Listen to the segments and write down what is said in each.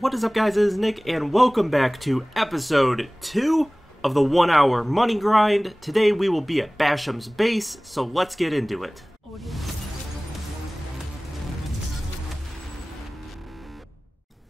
What is up guys, it is Nick, and welcome back to episode 2 of the 1 hour money grind. Today we will be at Bashim's base, so let's get into it.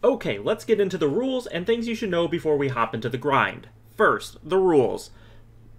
Okay, let's get into the rules and things you should know before we hop into the grind. First, the rules.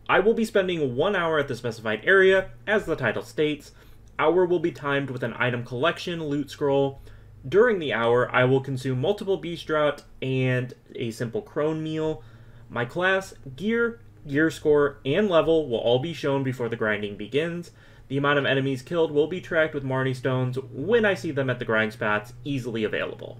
I will be spending 1 hour at the specified area, as the title states. Hour will be timed with an item collection loot scroll, during the hour, I will consume multiple beast drought and a simple cron meal. My class, gear, gear score, and level will all be shown before the grinding begins. The amount of enemies killed will be tracked with Marnie stones when I see them at the grind spots easily available.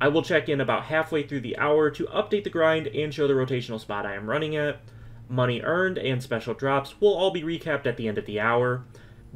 I will check in about halfway through the hour to update the grind and show the rotational spot I am running at. Money earned and special drops will all be recapped at the end of the hour.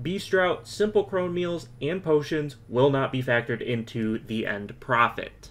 Beast Drought, Simple Cron Meals, and Potions will not be factored into the end profit.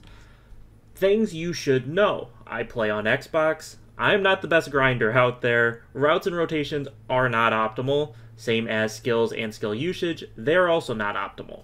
Things you should know. I play on Xbox. I am not the best grinder out there. Routes and rotations are not optimal, same as skills and skill usage, they're also not optimal.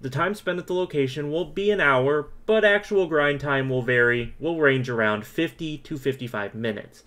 The time spent at the location will be an hour, but actual grind time will vary, will range around 50 to 55 minutes.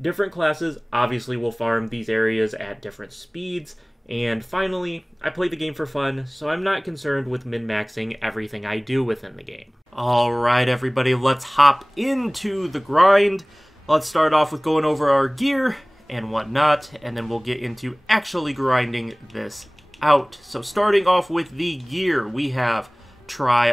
Different classes obviously will farm these areas at different speeds, and finally, I play the game for fun, so I'm not concerned with min-maxing everything I do within the game. Alright everybody, let's hop into the grind. Let's start off with going over our gear and whatnot, and then we'll get into actually grinding this out. So starting off with the gear, we have Tri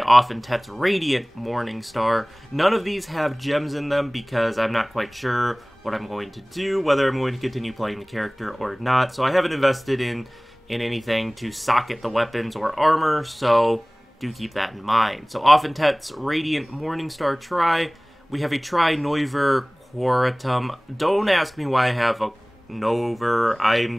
Offin Tett's Radiant Morning Star. None of these have gems in them because I'm not quite sure what I'm going to do, whether I'm going to continue playing the character or not. So I haven't invested in in anything to socket the weapons or armor, so do keep that in mind. So Offin Tett's Radiant Morningstar Try. We have a Tri Nouver Quoratum. Don't ask me why I have a Nouver. I'm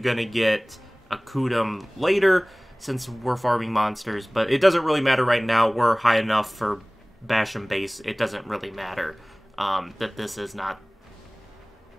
going to get a Kutum later since we're farming monsters, but it doesn't really matter right now. We're high enough for Bashim base. It doesn't really matter um, that this is not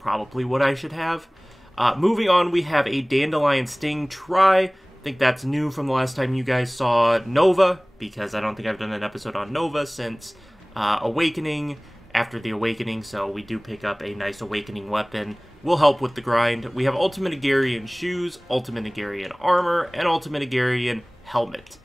probably what I should have. Uh, moving on, we have a Dandelion Sting try. I think that's new from the last time you guys saw Nova, because I don't think I've done an episode on Nova since uh, Awakening, after the Awakening, so we do pick up a nice Awakening weapon. Will help with the grind. We have Ultimate Agerian Shoes, Ultimate Agerian Armor, and Ultimate Agerian Helmet.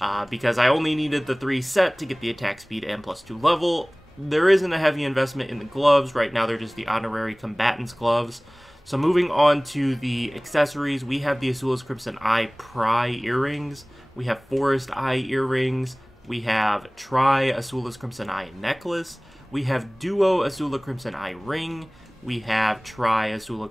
Uh, because I only needed the three set to get the attack speed and plus two level, there isn't a heavy investment in the gloves. Right now, they're just the honorary combatants gloves. So moving on to the accessories, we have the Asula's Crimson Eye Pry earrings. We have Forest Eye earrings. We have Tri Asula's Crimson Eye necklace. We have Duo Asula Crimson Eye ring. We have Tri Asula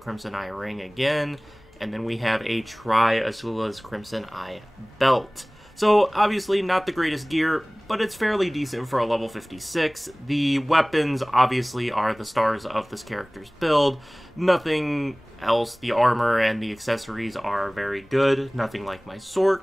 Crimson Eye ring again. And then we have a Tri Asula's Crimson Eye belt. So obviously not the greatest gear, but it's fairly decent for a level 56. The weapons obviously are the stars of this character's build. Nothing else, the armor and the accessories are very good, nothing like my Sorc.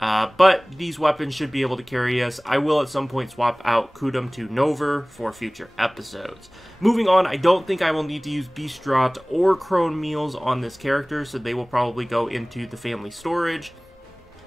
Uh, but these weapons should be able to carry us. I will at some point swap out Kutum to Nouver for future episodes. Moving on, I don't think I will need to use Beast Drought or Cron Meals on this character, so they will probably go into the family storage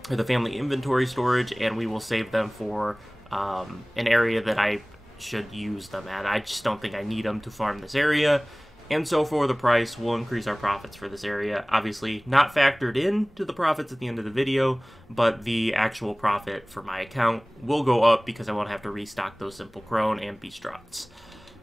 or the family inventory storage, and we will save them for um, an area that I should use them at. I just don't think I need them to farm this area. And so for the price, we'll increase our profits for this area. Obviously, not factored in to the profits at the end of the video, but the actual profit for my account will go up because I won't have to restock those Simple Cron and Beast Droughts.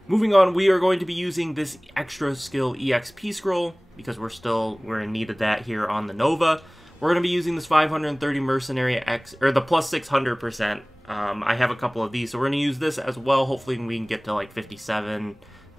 Moving on, we are going to be using this extra skill EXP scroll because we're still, we're in need of that here on the Nova. We're going to be using this 530 Mercenary X, or the plus 600%. Um, I have a couple of these, so we're going to use this as well. Hopefully we can get to like 57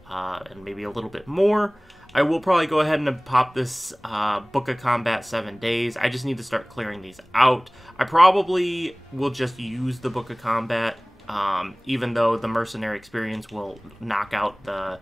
uh, and maybe a little bit more. I will probably go ahead and pop this uh, Book of Combat 7 days. I just need to start clearing these out. I probably will just use the Book of Combat, um, even though the Mercenary experience will knock out the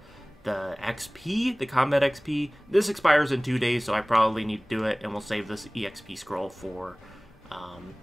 the XP, the combat XP. This expires in two days, so I probably need to do it, and we'll save this EXP scroll for um,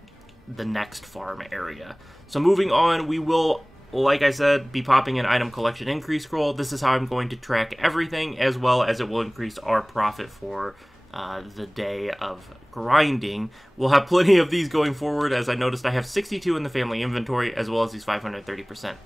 the next farm area. So moving on, we will, like I said, be popping an item collection increase scroll. This is how I'm going to track everything, as well as it will increase our profit for uh, the day of grinding. We'll have plenty of these going forward, as I noticed I have 62 in the family inventory, as well as these 530%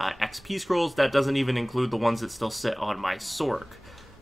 uh, XP scrolls. That doesn't even include the ones that still sit on my Sorc.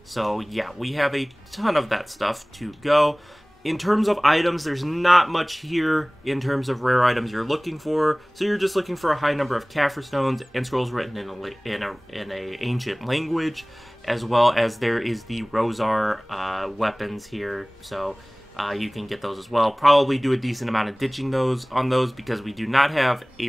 So yeah, we have a ton of that stuff to go. In terms of items, there's not much here in terms of rare items you're looking for. So you're just looking for a high number of Caphras stones and scrolls written in a in a in a ancient language, as well as there is the Rosar uh, weapons here. So uh, you can get those as well. Probably do a decent amount of ditching those on those because we do not have a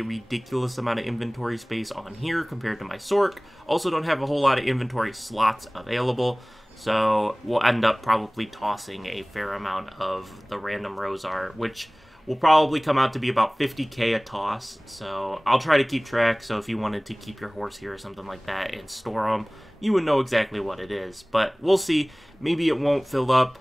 ridiculous amount of inventory space on here compared to my Sorc. Also don't have a whole lot of inventory slots available. So we'll end up probably tossing a fair amount of the random Rosar, which will probably come out to be about 50k a toss. So I'll try to keep track. So if you wanted to keep your horse here or something like that and store them, you would know exactly what it is. But we'll see. Maybe it won't fill up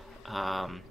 um,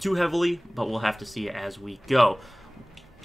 too heavily, but we'll have to see as we go.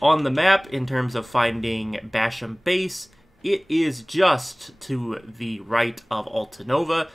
On the map, in terms of finding Bashim Base, it is just to the right of Altinova.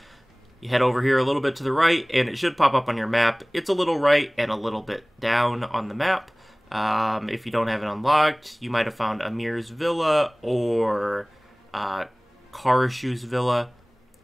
You head over here a little bit to the right, and it should pop up on your map. It's a little right and a little bit down on the map. Um, if you don't have it unlocked, you might have found Amir's Villa or uh, Karashu's Villa.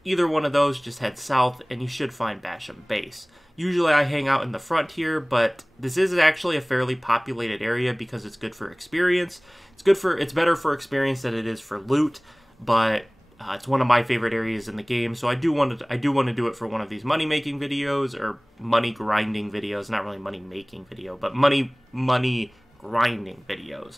Either one of those, just head south, and you should find Bashim Base. Usually I hang out in the front here, but this is actually a fairly populated area because it's good for experience. It's good for it's better for experience than it is for loot, but uh, it's one of my favorite areas in the game, so I do want to I do want to do it for one of these money making videos or money grinding videos. Not really money making video, but money money grinding videos.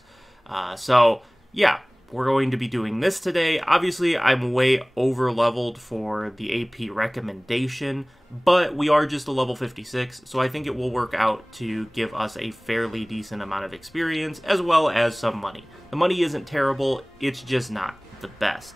Uh, so yeah, we're going to be doing this today. Obviously, I'm way over leveled for the AP recommendation, but we are just a level 56, so I think it will work out to give us a fairly decent amount of experience as well as some money. The money isn't terrible, it's just not the best.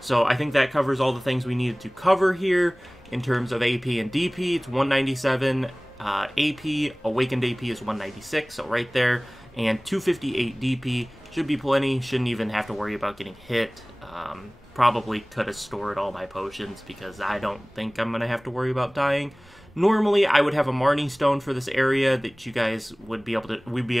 So I think that covers all the things we needed to cover here in terms of AP and DP. It's 197 uh, AP, Awakened AP is 196, so right there. And 258 DP should be plenty. Shouldn't even have to worry about getting hit. Um, probably could have stored all my potions because I don't think I'm going to have to worry about dying. Normally, I would have a Marnie Stone for this area that you guys would be able to, we'd be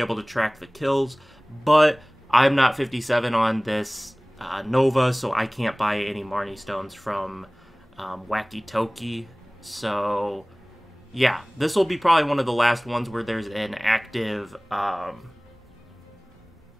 able to track the kills, but I'm not 57 on this uh, Nova, so I can't buy any Marnie Stones from um, Wacky Toki. So, yeah, this will be probably one of the last ones where there's an active, um,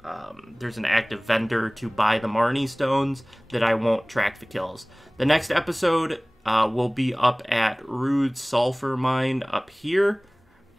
um, there's an active vendor to buy the Marnie Stones that I won't track the kills. The next episode uh, will be up at Rude Sulfur Mine up here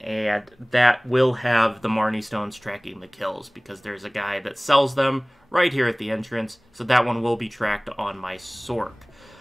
and that will have the Marnie Stones tracking the kills because there's a guy that sells them right here at the entrance, so that one will be tracked on my Sorc.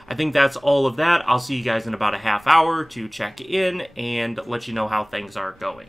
I think that's all of that. I'll see you guys in about a half hour to check in and let you know how things are going.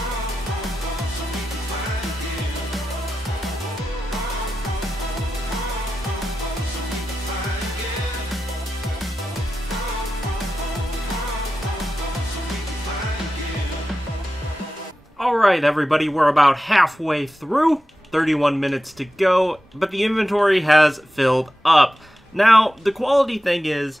Alright, everybody, we're about halfway through. 31 minutes to go, but the inventory has filled up. Now, the quality thing is,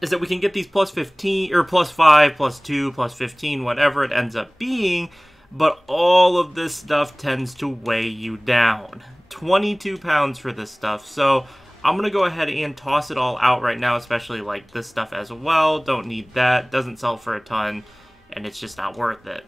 is that we can get these plus 15, or plus 5, plus 2, plus 15, whatever it ends up being, but all of this stuff tends to weigh you down. 22 pounds for this stuff, so I'm going to go ahead and toss it all out right now, especially like this stuff as well. Don't need that, doesn't sell for a ton and it's just not worth it.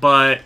But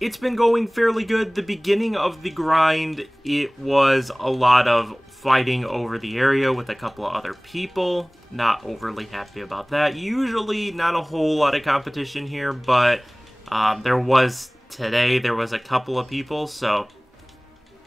it's been going fairly good. The beginning of the grind, it was a lot of fighting over the area with a couple of other people. Not overly happy about that. Usually not a whole lot of competition here, but um, there was today, there was a couple of people, so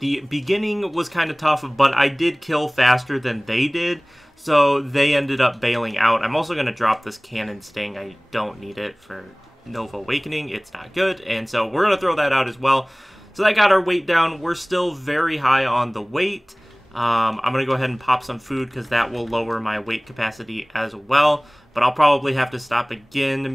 the beginning was kind of tough, but I did kill faster than they did, so they ended up bailing out. I'm also going to drop this Cannon Sting. I don't need it for Nova Awakening. It's not good, and so we're going to throw that out as well. So that got our weight down. We're still very high on the weight. Um, I'm going to go ahead and pop some food because that will lower my weight capacity as well. But I'll probably have to stop again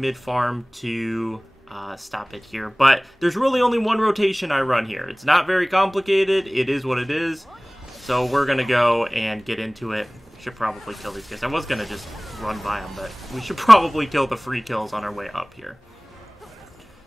mid-farm to uh, stop it here. But there's really only one rotation I run here. It's not very complicated. It is what it is. So we're going to go and get into it. Should probably kill these guys. I was going to just run by them, but we should probably kill the free kills on our way up here.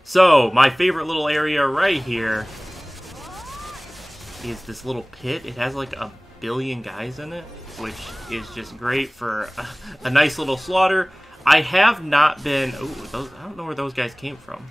So, my favorite little area right here is this little pit. It has like a billion guys in it, which is just great for a, a nice little slaughter. I have not been... Ooh, those, I don't know where those guys came from.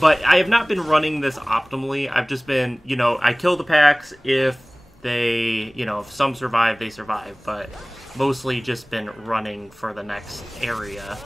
But I have not been running this optimally. I've just been, you know, I kill the packs if they, you know, if some survive, they survive. But mostly just been running for the next area.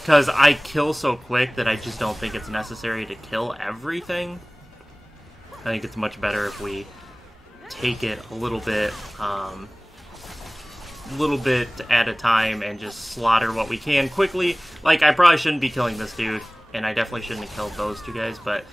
Because I kill so quick that I just don't think it's necessary to kill everything. I think it's much better if we take it a little bit, um, little bit at a time and just slaughter what we can quickly. Like, I probably shouldn't be killing this dude, and I definitely shouldn't have killed those two guys, but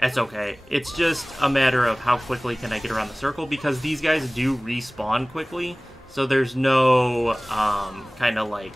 that's okay. It's just a matter of how quickly can I get around the circle, because these guys do respawn quickly, so there's no, um, kind of like,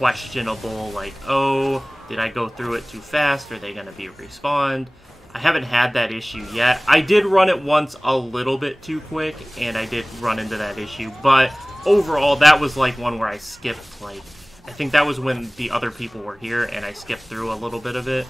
questionable, like, oh, did I go through it too fast? Are they going to be respawned? I haven't had that issue yet. I did run it once a little bit too quick, and I did run into that issue, but overall, that was like one where I skipped, like, I think that was when the other people were here, and I skipped through a little bit of it,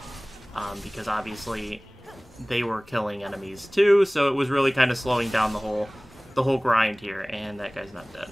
um, because obviously they were killing enemies too, so it was really kind of slowing down the whole, the whole grind here, and that guy's not dead.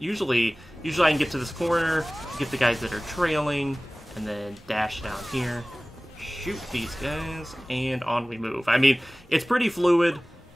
Usually, usually I can get to this corner, get the guys that are trailing, and then dash down here, shoot these guys, and on we move. I mean, it's pretty fluid.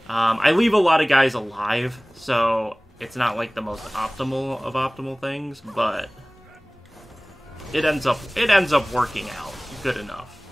Um, I leave a lot of guys alive, so it's not like the most optimal of optimal things, but it ends up it ends up working out good enough.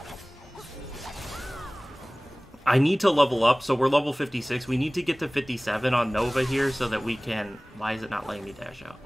I need to level up, so we're level 56. We need to get to 57 on Nova here so that we can... Why is it not letting me dash out?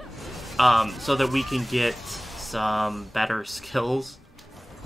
Um, so that we can get some better skills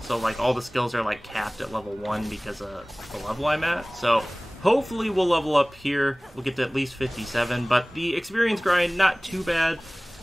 so like all the skills are like capped at level 1 because of the level I'm at. So hopefully we'll level up here. We'll get to at least 57, but the experience grind, not too bad.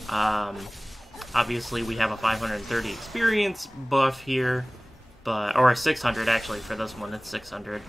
Um, obviously we have a 530 experience buff here, but or a 600 actually for this one, it's 600.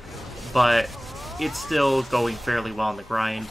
But it's still going fairly well in the grind.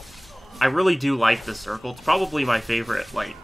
I really do like the circle. It's probably my favorite, like,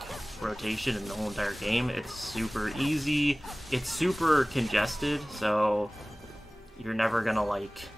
rotation in the whole entire game. It's super easy. It's super congested, so you're never gonna like...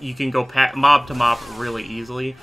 You can go mob to mob really easily.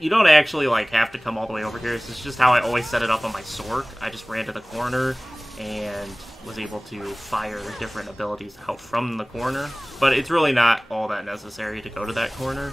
You don't actually like have to come all the way over here. This is just how I always set it up on my Sorc. I just ran to the corner and was able to fire different abilities out from the corner. But it's really not all that necessary to go to that corner.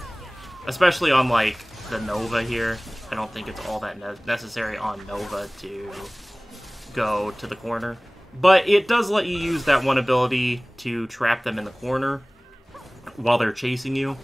Especially on like the Nova here. I don't think it's all that ne necessary on Nova to go to the corner. But it does let you use that one ability to trap them in the corner while they're chasing you.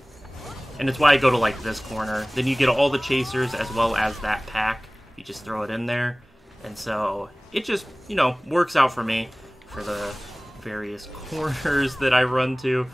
And it's why I go to, like, this corner. Then you get all the chasers as well as that pack. You just throw it in there. And so it just, you know, works out for me for the various corners that I run to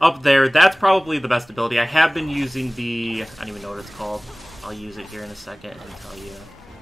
up there, that's probably the best ability. I have been using the... I don't even know what it's called. I'll use it here in a second and tell you.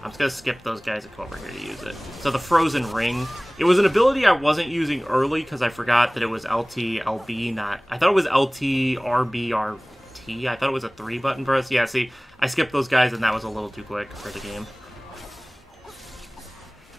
I'm just going to skip those guys and come over here to use it. So the Frozen Ring. It was an ability I wasn't using early because I forgot that it was LT, LB, not... I thought it was LT, RB, RT. I thought it was a three-button press. Yeah, see, I skipped those guys and that was a little too quick for the game.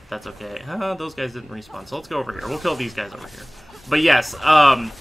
That's okay. Uh, those guys didn't respawn, so let's go over here. We'll kill these guys over here. But yes, um,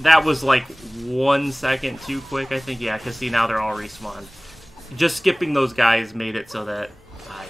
that was like one second too quick, I think. Yeah, because see, now they're all respawned. Just skipping those guys made it so that I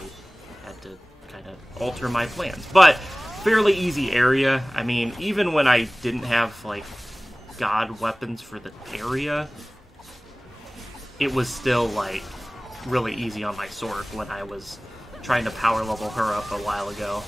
had to kind of alter my plans. But fairly easy area. I mean, even when I didn't have, like, god weapons for the area, it was still, like, really easy on my sword when I was trying to power level her up a while ago.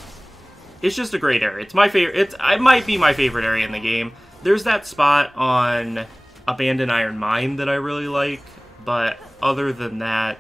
It's just a great area. It's my favorite. It's it might be my favorite area in the game. There's that spot on Abandoned Iron Mine that I really like, but other than that,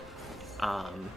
um,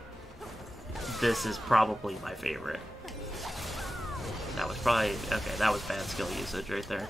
this is probably my favorite. That was probably okay. That was bad skill usage right there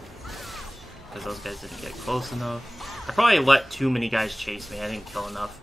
because those guys didn't get close enough. I probably let too many guys chase me. I didn't kill enough.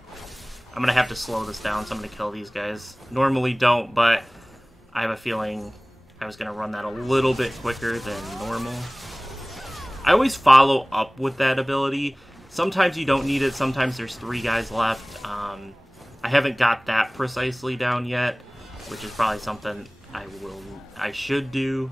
I'm gonna have to slow this down, so I'm gonna kill these guys. Normally don't, but I have a feeling I was gonna run that a little bit quicker than normal. I always follow up with that ability. Sometimes you don't need it, sometimes there's three guys left. Um, I haven't got that precisely down yet, which is probably something I will, I should do.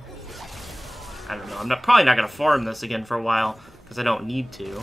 I don't know, I'm not, probably not gonna farm this again for a while, because I don't need to.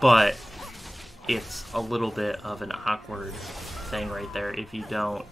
But it's a little bit of an awkward thing right there if you don't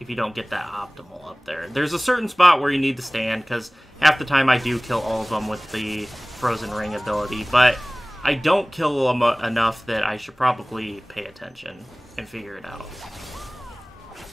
if you don't get that optimal up there. There's a certain spot where you need to stand, because half the time I do kill all of them with the Frozen Ring ability, but I don't kill them enough that I should probably pay attention and figure it out.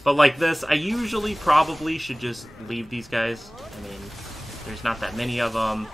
But like this, I usually probably should just leave these guys. I mean, there's not that many of them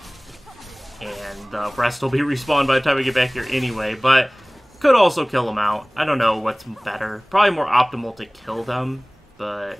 and the rest will be respawned by the time we get back here anyway, but could also kill them out. I don't know what's better. Probably more optimal to kill them, but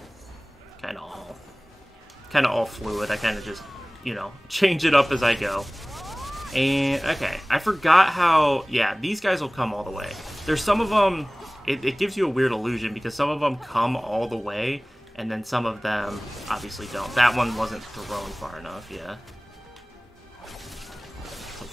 kind of all, kind of all fluid. I kind of just, you know, change it up as I go. And, okay, I forgot how, yeah, these guys will come all the way. There's some of them, it, it gives you a weird illusion because some of them come all the way, and then some of them obviously don't. That one wasn't thrown far enough, yeah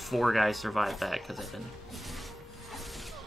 four guys survived that because I didn't,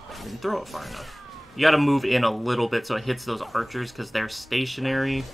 I didn't throw it far enough. You gotta move in a little bit so it hits those archers because they're stationary.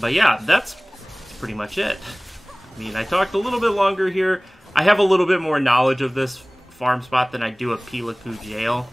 But yeah, that's pretty much it. I mean, I talked a little bit longer here. I have a little bit more knowledge of this farm spot than I do of Pila Ku Jail.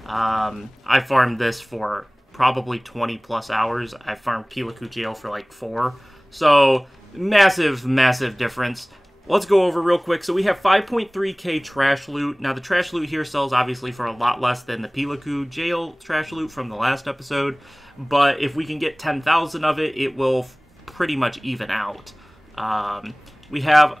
Um, I farmed this for probably 20 plus hours. I farmed Pila Ku Jail for like four. So, massive, massive difference. Let's go over real quick. So we have 5.3k trash loot. Now the trash loot here sells obviously for a lot less than the Pilaku jail trash loot from the last episode. But if we can get 10,000 of it, it will pretty much even out. Um, we have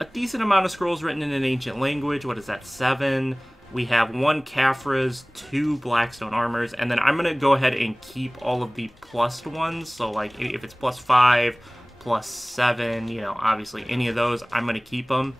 a decent amount of scrolls written in an ancient language. What is that? Seven. We have one Caphras, two Blackstone armors, and then I'm going to go ahead and keep all of the plus ones. So, like, if it's plus five, plus 7, you know, obviously any of those, I'm going to keep them.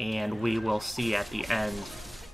And we will see at the end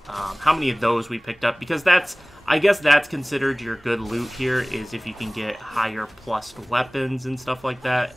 um, how many of those we picked up. Because that's, I guess that's considered your good loot here, is if you can get higher plus weapons and stuff like that.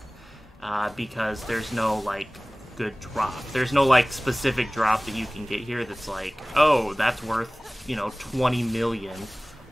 Uh, because there's no, like, good drop. There's no, like, specific drop that you can get here that's like, oh, that's worth, you know, 20 million.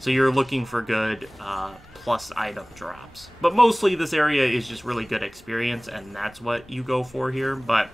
So you're looking for good uh, plus item drops. But mostly this area is just really good experience, and that's what you go for here. But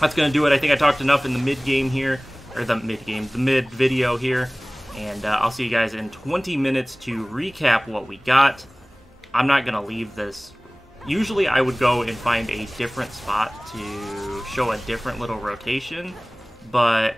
that's going to do it. I think I talked enough in the mid-game here, or the mid-game, the mid-video here. And uh, I'll see you guys in 20 minutes to recap what we got. I'm not going to leave this. Usually I would go and find a different spot to show a different little rotation, but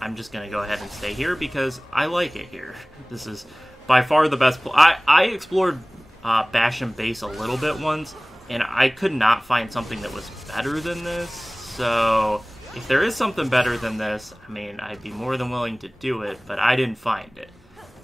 I'm just going to go ahead and stay here because I like it here. This is by far the best. I I explored uh, Bashim Base a little bit once, and I could not find something that was better than this. So if there is something better than this, I mean, I'd be more than willing to do it, but I didn't find it.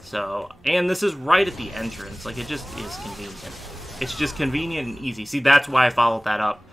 So, and this is right at the entrance. Like, it just is convenient. It's just convenient and easy. See, that's why I followed that up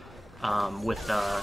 um, with uh,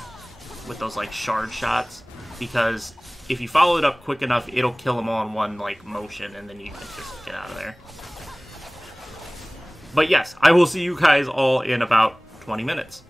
with those like shard shots because if you follow it up quick enough, it'll kill them all in one, like, motion, and then you can just get out of there. But yes, I will see you guys all in about 20 minutes.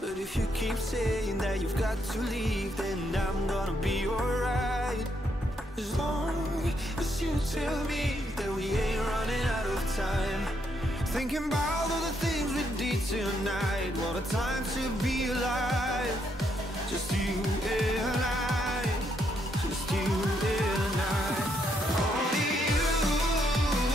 But if you keep saying that you've got to leave, then I'm gonna be alright. As long as you tell me we ain't running out of time Thinking about all the things we did tonight. What a time to be alive. Just you and I. Just you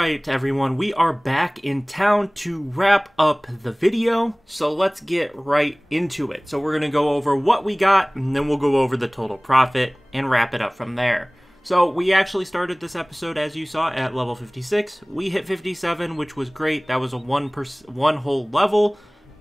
right, everyone, we are back in town to wrap up the video. So let's get right into it. So we're going to go over what we got, and then we'll go over the total profit and wrap it up from there. So we actually started this episode, as you saw, at level 56. We hit 57, which was great. That was a one one whole level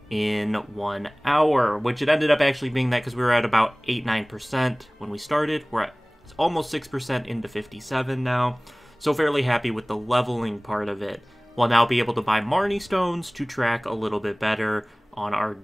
in one hour, which it ended up actually being that because we were at about 8 9% when we started. We're at almost 6% into 57 now. So fairly happy with the leveling part of it. We'll now be able to buy Marnie stones to track a little bit better on our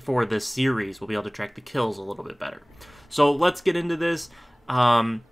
for this series. We'll be able to track the kills a little bit better. So let's get into this. Um,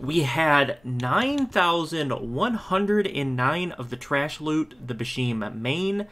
we had 9,109 of the trash loot, the Bashim main.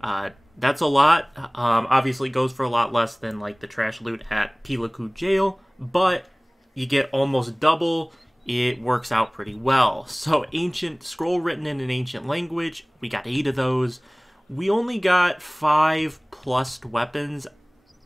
Uh, that's a lot. Um, obviously, goes for a lot less than like the trash loot at Pilaku jail, but you get almost double. It works out pretty well. So, ancient scroll written in an ancient language, we got eight of those. We only got five plus weapons.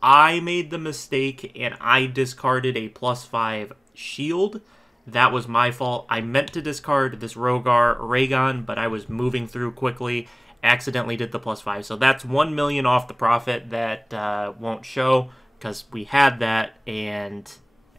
I made the mistake and I discarded a plus five shield. That was my fault. I meant to discard this Rogar Raygon, but I was moving through quickly. Accidentally did the plus five. So that's one million off the profit that uh, won't show because we had that and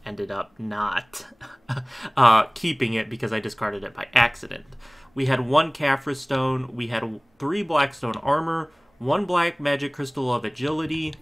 ended up not uh, keeping it because I discarded it by accident. We had one Caphras stone. We had three Blackstone armor, one black magic crystal of agility.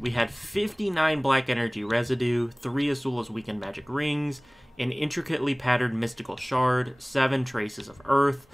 We had 59 black energy residue, three Asula's weakened magic rings, an intricately patterned mystical shard, seven traces of earth,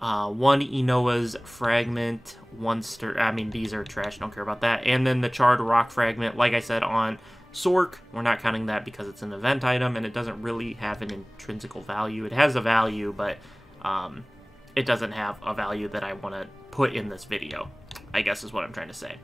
uh, one Enoa's fragment, one stir. I mean, these are trash. Don't care about that. And then the charred rock fragment. Like I said on Sorc, we're not counting that because it's an event item and it doesn't really have an intrinsical value. It has a value, but um, it doesn't have a value that I want to put in this video. I guess is what I'm trying to say.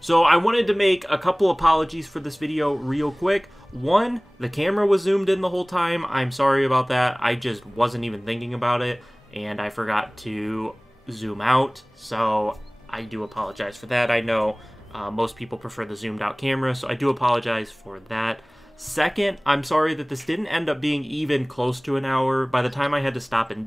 So I wanted to make a couple apologies for this video real quick. One, the camera was zoomed in the whole time. I'm sorry about that. I just wasn't even thinking about it and I forgot to zoom out. So I do apologize for that. I know uh, most people prefer the zoomed out camera, so I do apologize for that. Second, I'm sorry that this didn't end up being even close to an hour. By the time I had to stop and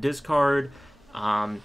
discard, um,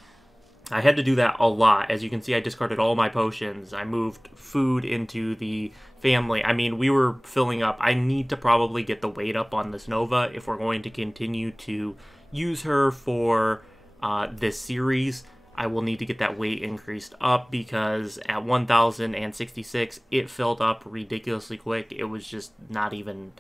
I had to do that a lot. As you can see, I discarded all my potions. I moved food into the family. I mean, we were filling up. I need to probably get the weight up on this Nova if we're going to continue to use her for uh, this series. I will need to get that weight increased up because at 1066 it filled up ridiculously quick. It was just not even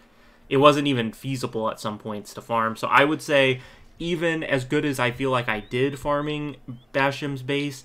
it wasn't even feasible at some points to farm. So I would say even as good as I feel like I did farming Bashim's base,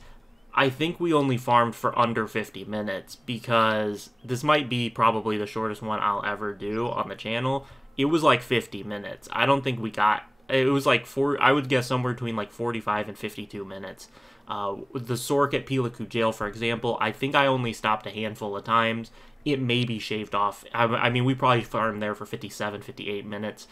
I think we only farmed for under 50 minutes because this might be probably the shortest one I'll ever do on the channel. It was like 50 minutes. I don't think we got it was like four I would guess somewhere between like 45 and 52 minutes. Uh, the Sorc at Pilaku jail, for example, I think I only stopped a handful of times. It may be shaved off. I, I mean, we probably farmed there for 57, 58 minutes.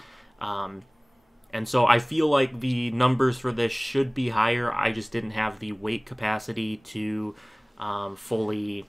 Um, and so I feel like the numbers for this should be higher. I just didn't have the weight capacity to um, fully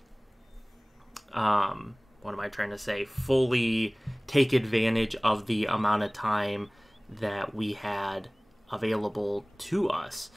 um, what am I trying to say? Fully take advantage of the amount of time that we had available to us.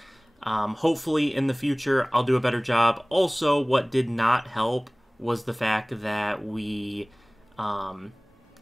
Um, hopefully, in the future, I'll do a better job. Also, what did not help was the fact that we um,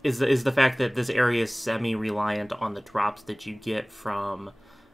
is the, is the fact that this area is semi reliant on the drops that you get from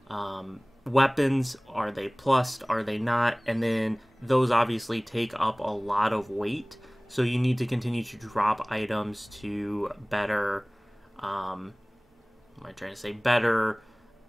um, weapons. Are they plussed? Are they not? And then those obviously take up a lot of weight. So you need to continue to drop items to better, um, am I trying to say? Better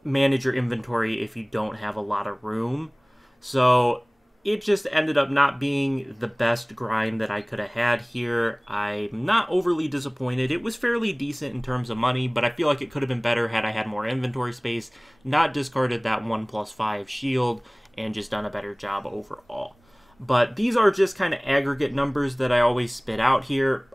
manage your inventory if you don't have a lot of room. So it just ended up not being the best grind that I could have had here. I'm not overly disappointed. It was fairly decent in terms of money, but I feel like it could have been better had I had more inventory space, not discarded that 1 plus 5 shield, and just done a better job overall. But these are just kind of aggregate numbers that I always spit out here.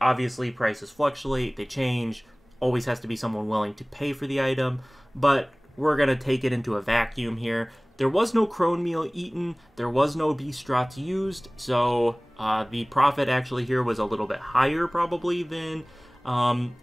Obviously, prices fluctuate, they change. Always has to be someone willing to pay for the item. But we're going to take it into a vacuum here. There was no cron meal eaten, there was no beast used, so uh, the profit actually here was a little bit higher probably than um,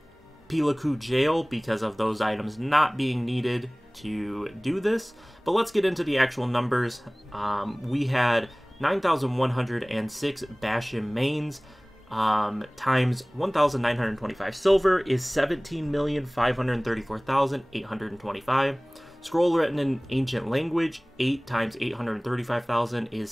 Pila Ku jail because of those items not being needed to do this. But let's get into the actual numbers. Um, we had 9,106 Bashim mains um, times 1,925 silver is 17,534,825. Scroll written in ancient language, 8 times 835,000 is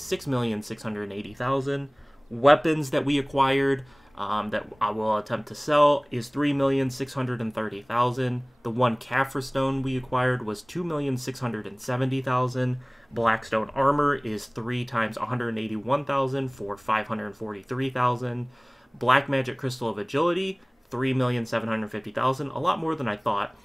6,680,000. Weapons that we acquired um, that I will attempt to sell is 3,630,000. The one Caphra stone we acquired was 2,670,000. Blackstone armor is 3 times 181,000 for 543,000. Black magic crystal of agility, 3,750,000, a lot more than I thought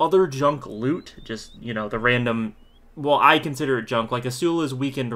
other junk loot, just, you know, the random well, I consider it junk. Like Asula's weakened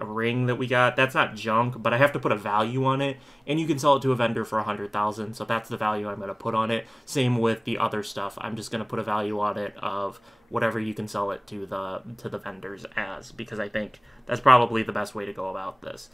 ring that we got, that's not junk, but I have to put a value on it, and you can sell it to a vendor for a hundred thousand. So that's the value I'm going to put on it. Same with the other stuff. I'm just going to put a value on it of whatever you can sell it to the to the vendors as, because I think that's probably the best way to go about this.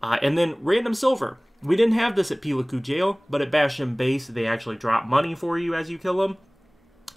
Uh, and then random silver. We didn't have this at Pilaku Jail, but at Bashim Base, they actually drop money for you as you kill them.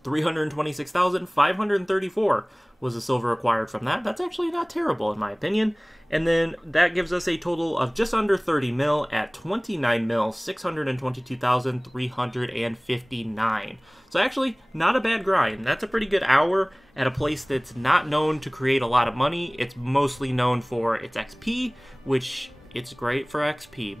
326,534 was the silver acquired from that. That's actually not terrible in my opinion. And then that gives us a total of just under 30 mil at 29 mil, 622,359. So actually, not a bad grind. That's a pretty good hour at a place that's not known to create a lot of money. It's mostly known for its XP, which it's great for XP,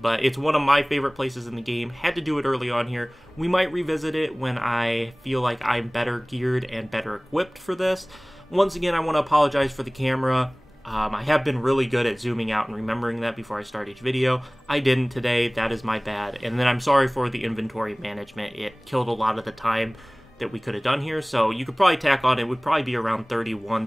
but it's one of my favorite places in the game. Had to do it early on here. We might revisit it when I feel like I'm better geared and better equipped for this. Once again, I want to apologize for the camera. Um, I have been really good at zooming out and remembering that before I start each video. I didn't today, that is my bad. And then I'm sorry for the inventory management. It killed a lot of the time that we could have done here. So you could probably tack on, it would probably be around 31,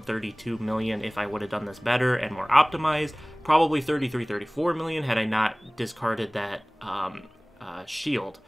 32 million if I would have done this better and more optimized. Probably 33, 34 million had I not discarded that um, uh, shield.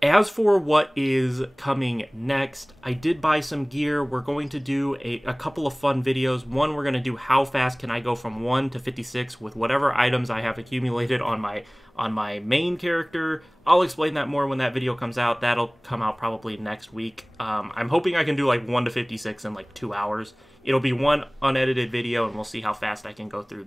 As for what is coming next, I did buy some gear. We're going to do a, a couple of fun videos. One, we're going to do how fast can I go from 1 to 56 with whatever items I have accumulated on my on my main character. I'll explain that more when that video comes out. That'll come out probably next week. Um, I'm hoping I can do like 1 to 56 in like 2 hours. It'll be one unedited video and we'll see how fast I can go through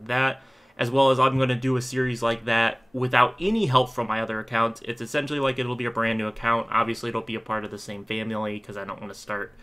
that as well as I'm going to do a series like that without any help from my other accounts. It's essentially like it'll be a brand new account. Obviously, it'll be a part of the same family because I don't want to start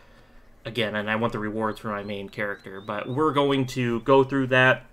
again, and I want the rewards for my main character. But we're going to go through that.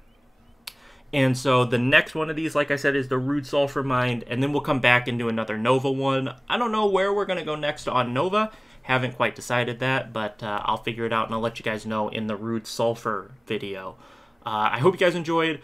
And so the next one of these, like I said, is the Rude Sulfur Mine, and then we'll come back and do another Nova one. I don't know where we're going to go next on Nova. Haven't quite decided that, but uh, I'll figure it out and I'll let you guys know in the Rude Sulfur video. Uh, I hope you guys enjoyed.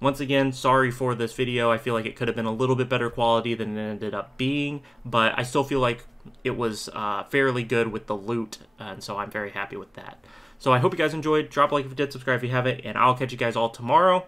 Once again, sorry for this video. I feel like it could have been a little bit better quality than it ended up being, but I still feel like it was uh, fairly good with the loot, and so I'm very happy with that. So I hope you guys enjoyed. Drop a like if you did, subscribe if you haven't, and I'll catch you guys all tomorrow.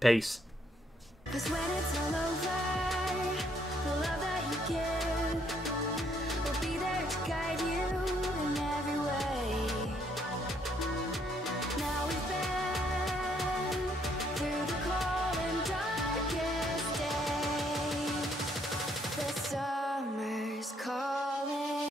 Peace.